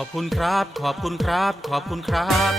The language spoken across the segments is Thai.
อบคุณครับ ขอบคุณครับ ขอบคุณครับ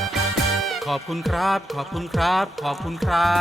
ขอบคุณครับ ขอบคุณครับ ขอบคุณครั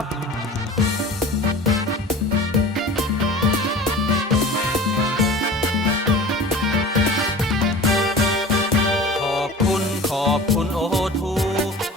บขอบคุณขอบคุณโอทู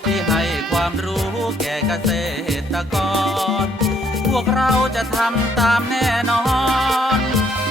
ที่ให้ความรู้แก่เกษตรกร พวกเราจะทำตามแน่นอน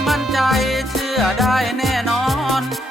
มั่นใจเชื่อได้แน่นอน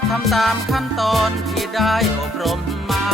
ทำตามขั้นตอนที่ได้อบรมมา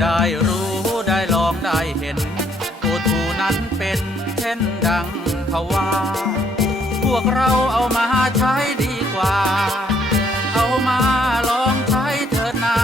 ได้รู้ได้ลองได้เห็นโอทูนั้นเป็นเช่นดังเขาว่า พวกเราเอามาใช้ดีกว่า เอามาลองใช้เถิดนา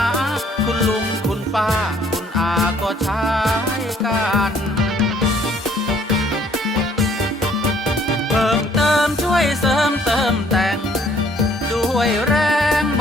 คุณลุงคุณป้า คุณอาก็ใช้กัน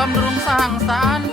บำรุงสร้างสรรค์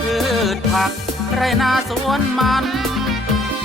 พืชผักไรนาสวนมัน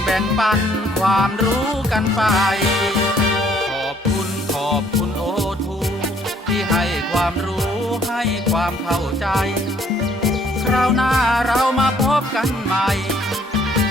แบ่งปันความรู้กันไป ขอบคุณขอบคุณโอทูที่ให้ความรู้ให้ความเข้าใจ คราวหน้าเรามาพบกันใหม่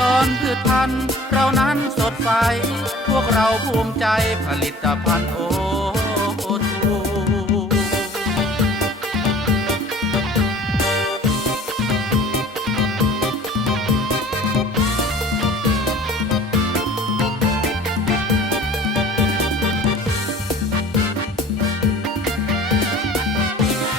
ตอนพืชพันธุ์เรานั้นสดใส พวกเราภูมิใจผลิตภัณฑ์โอ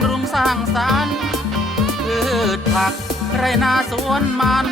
ำรุงสร้างสรรค์พืชผักไรนาสวนมัน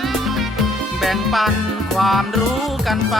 แบ่งปันความรู้กันไป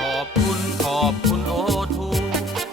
ขอบคุณขอบคุณโอทู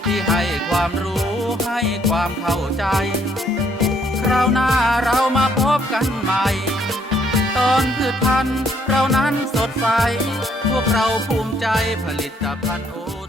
ที่ให้ความรู้ให้ความเข้าใจ คราวหน้าเรามาพบกันใหม่ ตอนพืชพันธุ์เรานั้นสดใส พวกเราภูมิใจผลิตภัณฑ์โอ